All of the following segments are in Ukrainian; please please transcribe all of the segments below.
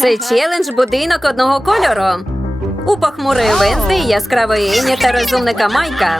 Це челендж будинок одного кольору. У похмурої Венсди яскравої Ені та розумника Майка.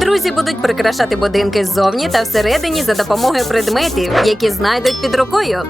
Друзі будуть прикрашати будинки ззовні та всередині за допомогою предметів, які знайдуть під рукою.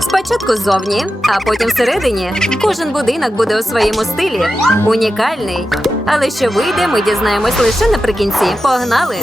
Спочатку ззовні, а потім всередині. Кожен будинок буде у своєму стилі, унікальний. Але що вийде, ми дізнаємось лише наприкінці. Погнали!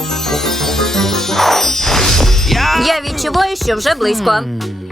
Я відчуваю, що вже близько.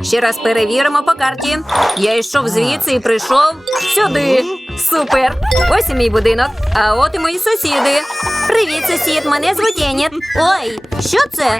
Ще раз перевіримо по карті. Я йшов звідси і прийшов сюди. Супер! Ось і мій будинок. А от і мої сусіди. Привіт, сусід! Мене звуть Еніт. Ой, що це?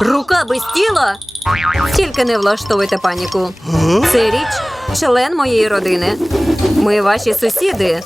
Рука без тіла? Тільки не влаштовуйте паніку. Це річ член моєї родини. Ми ваші сусіди.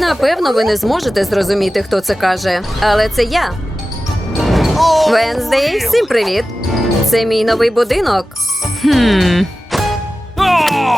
Напевно, ви не зможете зрозуміти, хто це каже, але це я. Венздей, всім привіт! Це мій новий будинок.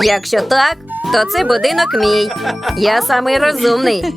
Якщо так, то це будинок мій. Я самий розумний.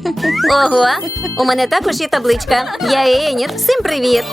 Ого, у мене також є табличка. Я Еніт. Всім привіт.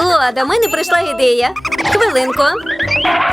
О, до мене прийшла ідея. Хвилинку.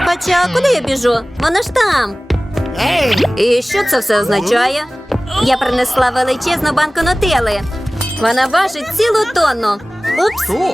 Хоча куди я біжу? Вона ж там. І що це все означає? Я принесла величезну банку нутели. Вона важить цілу тонну. Упс.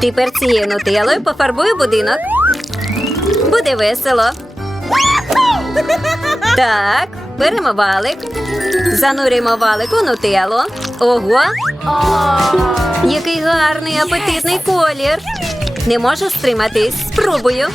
Тепер цією нутелою пофарбую будинок. Буде весело. Так, беремо валик. Занурюємо валик у нутелу. Ого! Який гарний апетитний колір. Не можу стриматись. Спробую.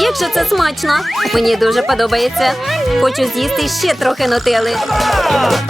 Як же це смачно. Мені дуже подобається. Хочу з'їсти ще трохи нутели.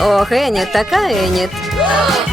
Ох, Еніт, така Еніт.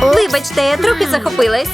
Вибачте, я трохи захопилась.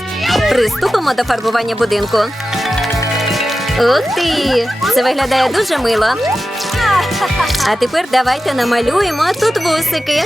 Приступимо до фарбування будинку. Ух ти! Це виглядає дуже мило. А тепер давайте намалюємо тут вусики,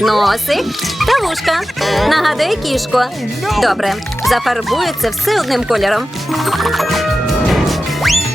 носик та вушка. Нагадує кішку. Добре, зафарбую це все одним кольором.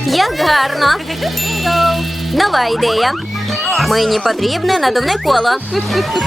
Як гарно! Нова ідея. Мені потрібне надувне коло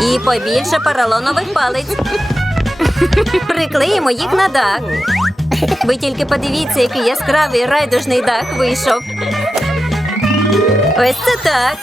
і побільше поролонових палиць. Приклеїмо їх на дах. Ви тільки подивіться, який яскравий райдужний дах вийшов. Ось це так.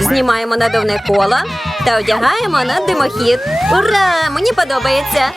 Знімаємо надувне коло та одягаємо на димохід. Ура! Мені подобається.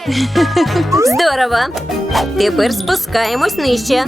Здорово. Тепер спускаємось нижче.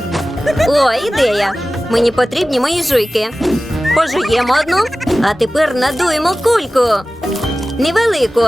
О, ідея! Мені потрібні мої жуйки. Пожуємо одну, а тепер надуємо кульку. Невелику.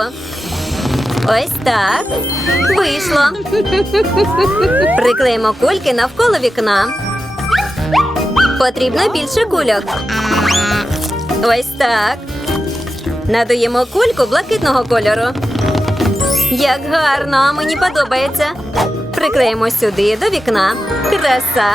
Ось так. Вийшло. Приклеїмо кульки навколо вікна. Потрібно більше кульок. Ось так. Надуємо кульку блакитного кольору. Як гарно, мені подобається. Приклеїмо сюди до вікна. Краса.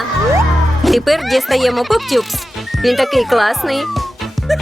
Тепер дістаємо поптюпс. Він такий класний.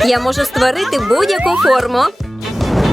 Я можу створити будь-яку форму.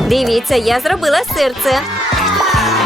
Дивіться, я зробила серце.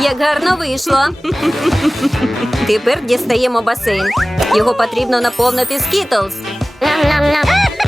Як гарно вийшло. Тепер дістаємо басейн. Його потрібно наповнити скітлз.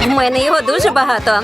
В мене його дуже багато.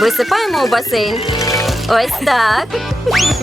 Висипаємо у басейн. Ось так.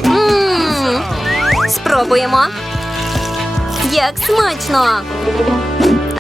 М, Спробуємо. Як смачно!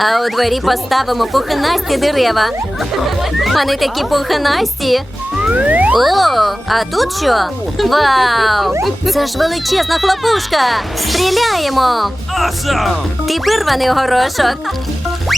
А у дворі поставимо пухнасті дерева. Вони такі пухнасті. О, а тут що? Вау! Це ж величезна хлопушка! Стріляємо! Тепер вони горошок.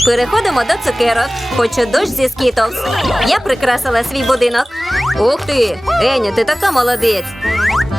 Переходимо до цукерок. Хочу дощ зі скіток. Я прикрасила свій будинок. Ух ти! Еню, ти така молодець.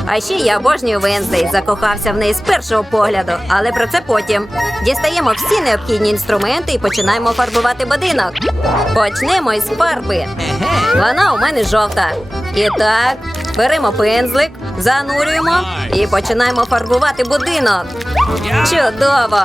А ще я обожнюю Венздей. Закохався в неї з першого погляду, але про це потім. Дістаємо всі необхідні інструменти і починаємо фарбувати будинок. Почнемо із фарби. Вона у мене жовта. І так, беремо пензлик, занурюємо і починаємо фарбувати будинок. Чудово!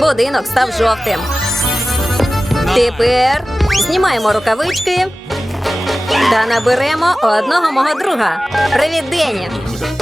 Будинок став жовтим. Тепер знімаємо рукавички та наберемо одного мого друга. Привіт, Дені!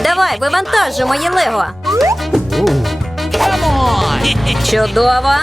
Давай, вивантажуй моє лего. Чудово!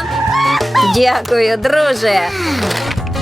Дякую, друже!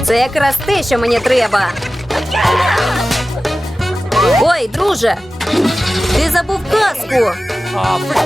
Це якраз те, що мені треба. Ой, друже! Ти забув казку.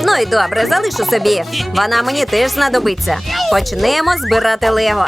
Ну і добре, залишу собі. Вона мені теж знадобиться. Почнемо збирати лего.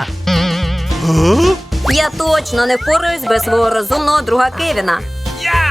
Я точно не впораюсь без свого розумного друга Кевіна.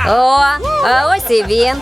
О, а ось і він.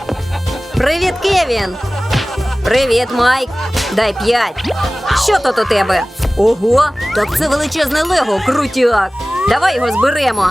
Привіт, Кевін. Привіт, Майк. Дай п'ять. Що тут у тебе? Ого, так це величезне лего, крутяк. Давай його зберемо.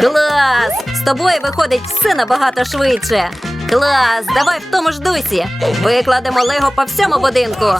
Клас! З тобою виходить все набагато швидше. Клас! Давай в тому ж дусі. Викладемо лего по всьому будинку.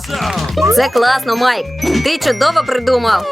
Це класно, Майк. Ти чудово придумав.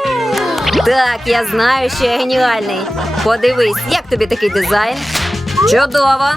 Так, я знаю, що я геніальний. Подивись, як тобі такий дизайн? Чудово!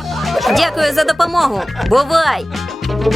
Дякую за допомогу. Бувай!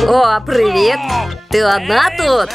О, привіт! Ти одна тут?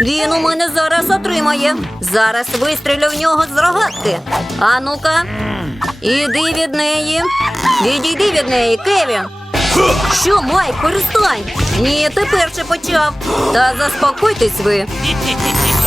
Він у мене зараз отримає. Зараз вистрілю в нього з рогатки. А ну-ка, іди від неї. Відійди від неї, Кевін. Що, Майк, перестань? Ні, ти перший почав. Та заспокойтесь ви.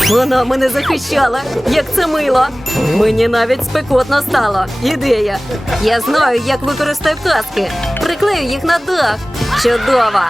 Вона мене захищала, як це мило. Мені навіть спекотно стало. Ідея. Я знаю, як використаю каски. Приклею їх на дах. Чудово.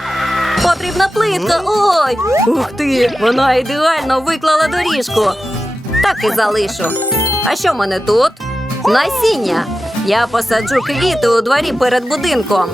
Потрібна плитка. Ой! Ух ти! Вона ідеально виклала доріжку. Так і залишу. А що в мене тут? Насіння. Я посаджу квіти у дворі перед будинком.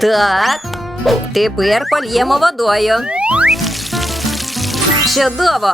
Так, тепер польємо водою. Чудово!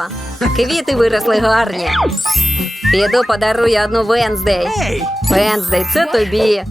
Квіти виросли гарні. Піду подарую одну Венздей. Венздей, це тобі.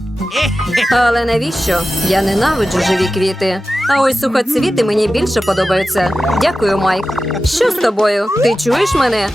Але навіщо? Я ненавиджу живі квіти. А ось сухоцвіти мені більше подобаються. Дякую, Майк. Що з тобою? Ти чуєш мене?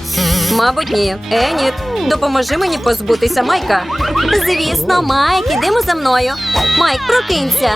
Мабуть, ні. Е, ні. Допоможи мені позбутися Майка. Звісно, Майк, ідемо за мною. Майк, прокинься.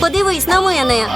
Подивись на мене.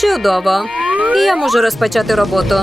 Чудово. Я можу розпочати роботу.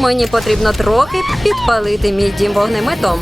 Мені потрібно трохи підпалити мій дім вогнеметом.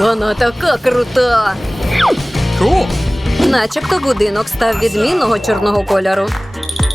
Вона така крута. Cool. Начебто будинок став відмінного чорного кольору.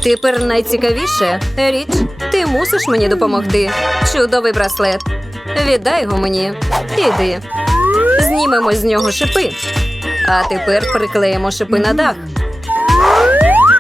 Тепер найцікавіше річ, ти мусиш мені допомогти. Чудовий браслет. Віддай його мені. Іди. Знімемо з нього шипи. А тепер приклеїмо шипи на дах.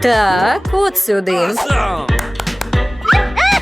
Так, от сюди.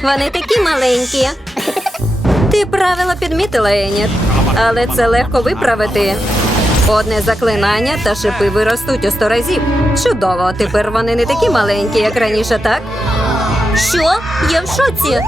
Вони такі маленькі. Ти правило підмітила, Еніт. Але це легко виправити. Одне заклинання та шипи виростуть у сто разів. Чудово, тепер вони не такі маленькі, як раніше, так? Що? Я в шоці.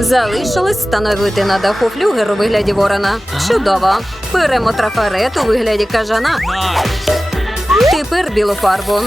Залишилось встановити на даху флюгер у вигляді ворона. Чудово. Беремо трафарет у вигляді кажана. Тепер білу фарбу.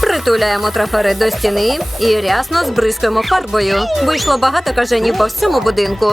Притуляємо трафарет до стіни і рясно збризкуємо фарбою. Вийшло багато кажанів по всьому будинку.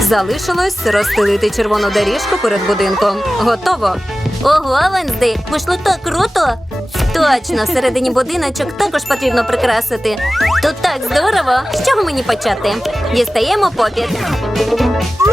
Залишилось розстелити червону доріжку перед будинком. Готово. Ого, Венсди, вийшло так круто. Точно, всередині будиночок також потрібно прикрасити. Тут так здорово. З чого мені почати? Дістаємо попіт.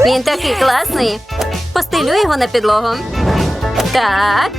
Він такий класний. Постелю його на підлогу. Так.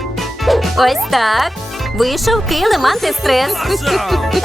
Ось так. Вийшов килим антистрес.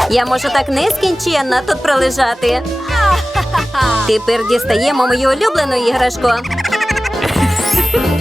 Я можу так нескінченно тут пролежати. Тепер дістаємо мою улюблену іграшку.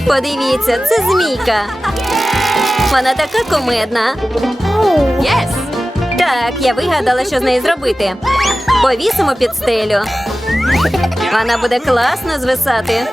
Подивіться, це змійка. Вона така кумедна. Єс! Так, я вигадала, що з нею зробити. Повісимо під стелю. Вона буде класно звисати.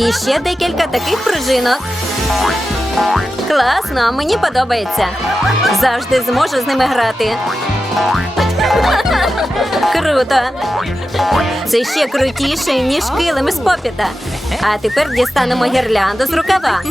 І ще декілька таких пружинок. Класно, мені подобається. Завжди зможу з ними грати. Круто. Це ще крутіше, ніж килим із попіта. А тепер дістанемо гірлянду з рукава.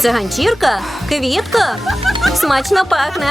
Це ганчірка? Квітка? Смачно пахне.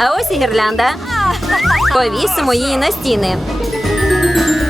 А ось і гірлянда. Повісимо її на стіни.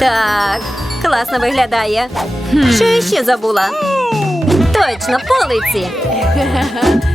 Так, класно виглядає. Що я ще забула? Точно, полиці.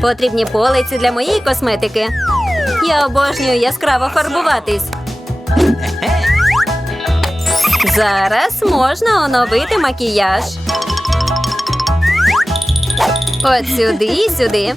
Потрібні полиці для моєї косметики. Я обожнюю яскраво фарбуватись. Зараз можна оновити макіяж. От сюди і сюди.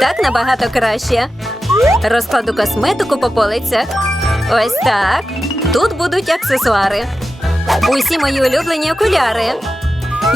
Так набагато краще. Розкладу косметику по полицях. Ось так. Тут будуть аксесуари. Усі мої улюблені окуляри.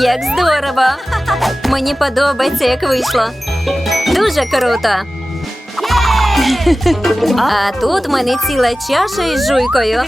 Як здорово! Мені подобається, як вийшло. Дуже круто. А тут в мене ціла чаша із жуйкою.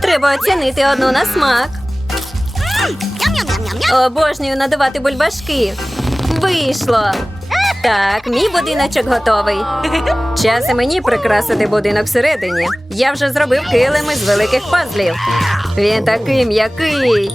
Треба оцінити одну на смак. Обожнюю надавати бульбашки. Вийшло. Так, мій будиночок готовий. Час і мені прикрасити будинок всередині. Я вже зробив килими з великих пазлів. Він такий м'який.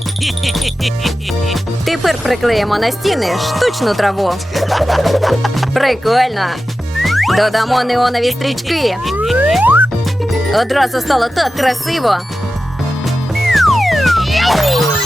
Тепер приклеїмо на стіни штучну траву. Прикольно. Додамо неонові стрічки. Одразу стало так красиво.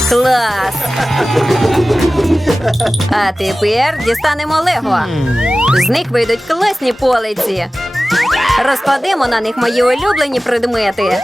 Клас! А тепер дістанемо Лего. З них вийдуть класні полиці. Розкладемо на них мої улюблені предмети.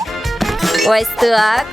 Ось так.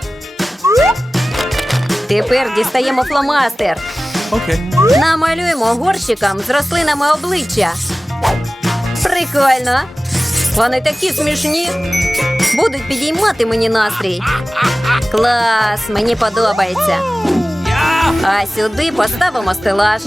Тепер дістаємо фломастер. Намалюємо горщикам з рослинами обличчя. Прикольно. Вони такі смішні. Будуть підіймати мені настрій. Клас, мені подобається. А сюди поставимо стелаж.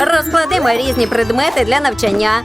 Розкладемо різні предмети для навчання.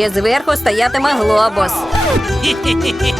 І зверху стоятиме глобус.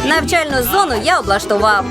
Навчальну зону я облаштував.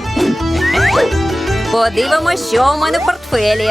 Подивимось, що у мене в портфелі.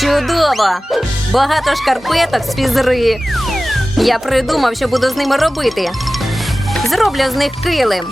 Чудово! Багато шкарпеток з фізри. Я придумав, що буду з ними робити. Зроблю з них килим.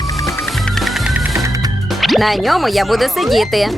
На ньому я буду сидіти.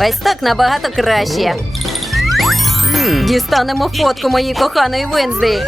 Ось так набагато краще. Дістанемо фотку моєї коханої Вензди.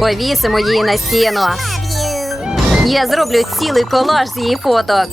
Повісимо її на стіну. Я зроблю цілий колаж з її фоток.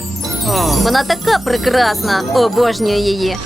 Вона така прекрасна, обожнюю її.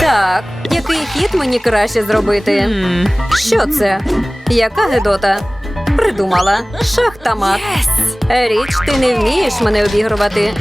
Так, який хід мені краще зробити? Що це? Яка гедота? Придумала. Шахтамат. Річ, ти не вмієш мене обігрувати.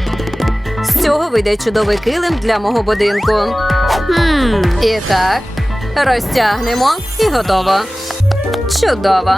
З цього вийде чудовий килим для мого будинку. І так, розтягнемо і готово. Чудово.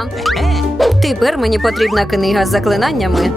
Тепер мені потрібна книга з заклинаннями.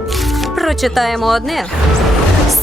Прочитаємо одне.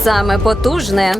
Саме потужне.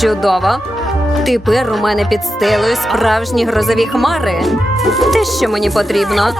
Чудово. Тепер у мене під стелею справжні грозові хмари. Те, що мені потрібно.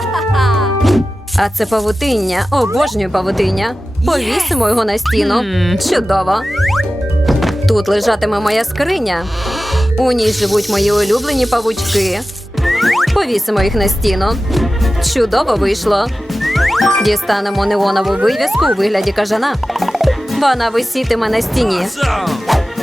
А це павутиння. Обожнюю павутиння. Повісимо його на стіну. Чудово. Тут лежатиме моя скриня. У ній живуть мої улюблені павучки. Повісимо їх на стіну. Чудово вийшло. Дістанемо неонову вивіску у вигляді кажана. Вона висітиме на стіні.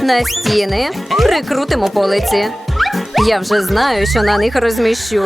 На стіни прикрутимо полиці. Я вже знаю, що на них розміщу.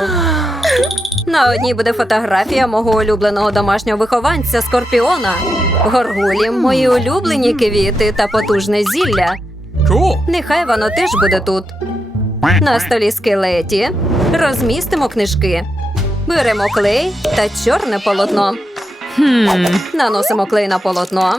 На одній буде фотографія мого улюбленого домашнього вихованця Скорпіона. Горгулі, мої улюблені квіти та потужне зілля. Нехай воно теж буде тут. На столі скелеті розмістимо книжки. Беремо клей та чорне полотно. Наносимо клей на полотно.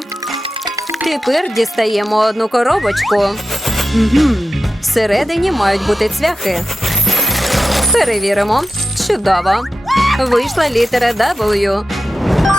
Тепер дістаємо одну коробочку. Всередині мають бути цвяхи. Перевіримо. Чудово. Вийшла літера W.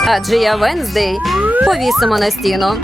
Адже я Венздей. Повісимо на стіну.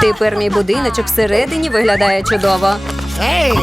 Тепер мій будиночок всередині виглядає чудово. Ей,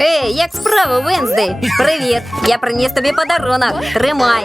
Ей, як справи, Венздей? Привіт! Я приніс тобі подарунок. Тримай.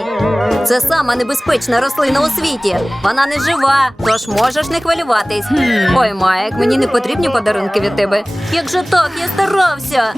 Це сама небезпечна рослина у світі. Вона не жива, тож можеш не хвилюватись. Ой, Майк, мені не потрібні подарунки від тебе. Як же так, я старався.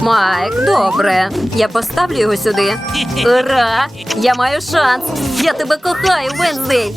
Майк, добре. Я поставлю його сюди. Ура! Я маю шанс. Я тебе кохаю, Венздей.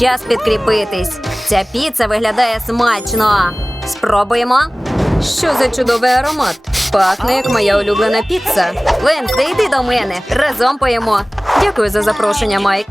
Час підкріпитись. Ця піца виглядає смачно. Спробуємо. Що за чудовий аромат? Пахне як моя улюблена піца. Венсте, йди до мене. Разом поїмо. Дякую за запрошення, Майк.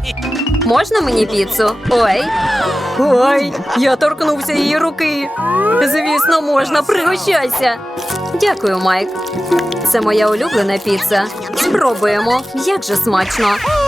Можна мені піцу? Ой. Ой, я торкнувся її руки. Звісно, можна, пригощайся. Дякую, Майк. Це моя улюблена піца. Спробуємо. Як же смачно.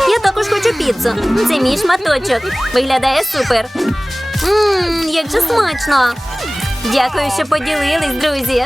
Я також хочу піцу. Це мій шматочок. Виглядає супер. Ммм, як же смачно. Дякую, що поділились, друзі.